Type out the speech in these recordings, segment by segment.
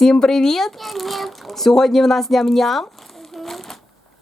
Всім привіт! Сьогодні в нас ням-ням.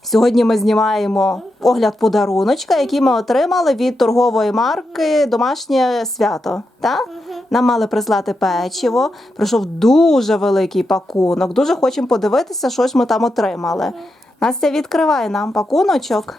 Сьогодні ми знімаємо огляд подаруночка, який ми отримали від торгової марки Домашнє свято. Так? Нам мали прислати печиво. Прийшов дуже великий пакунок. Дуже хочемо подивитися, що ж ми там отримали. Настя відкриває нам пакуночок.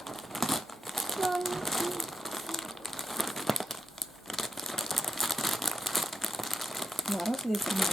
Зараз відкриємо.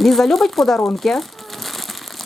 Ліза любить подарунки.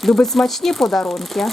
Любить смачні подарунки.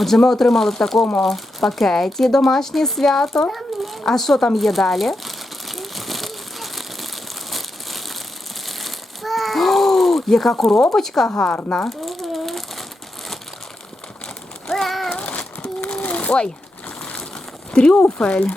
Отже, ми отримали в такому пакеті домашнє свято. А що там є далі? О, яка коробочка гарна. Ой. Трюфель.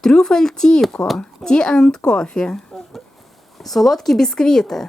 Трюфель Тіко. Ті енд кофі. Солодкі бісквіти.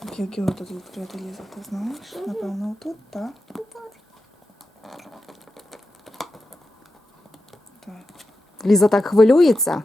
Так, як його тут відкрити, Ліза, ти знаєш? Напевно, отут, так? Так. Ліза так хвилюється.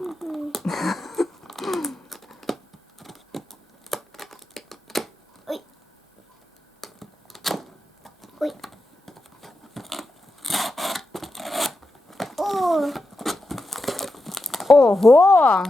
Ого!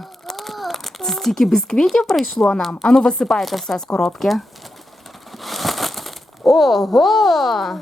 Це стільки бісквітів прийшло нам. Ану, висипайте все з коробки. Ого!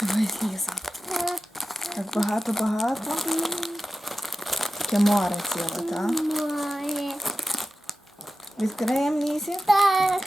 Дивись, Ліза. Так багато-багато. Таке море ціле, так? море. Відкриємо Лізі. Так.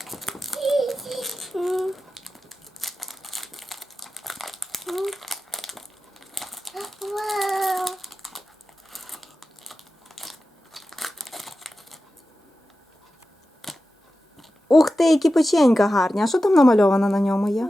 Ух ти, які печенька гарні. А що там намальовано на ньому є?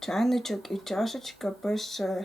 Чайничок і чашечка пише.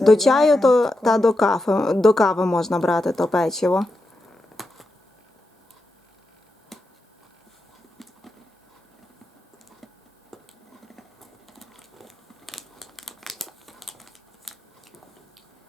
До чаю то, та до кави. До кави можна брати то печиво.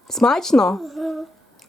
Смачно?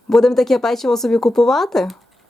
Будемо таке печиво собі купувати?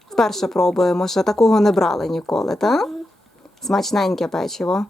Вперше пробуємо, ще такого не брали ніколи, так? Смачненьке печиво.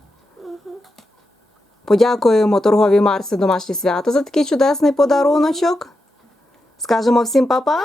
Подякуємо торговій Марсі домашнє свято за такий чудесний подаруночок. Скажемо всім па-па.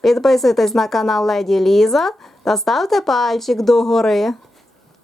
Підписуйтесь на канал Леді Ліза та ставте пальчик догори.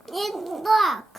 І так.